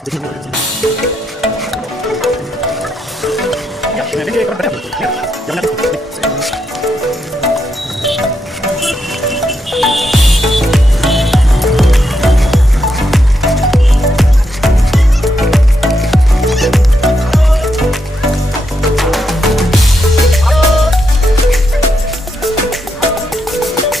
Ya, ini bir şey yapalım. Ya, yanına bir şey.